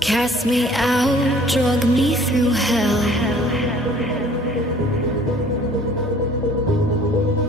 Cast me out, drug me through hell.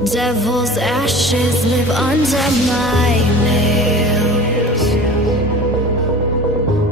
Devil's ashes live under my nails.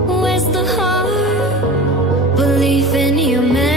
Where's the heart? Belief in humanity.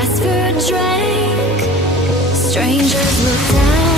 Ask for a drink. Strangers look down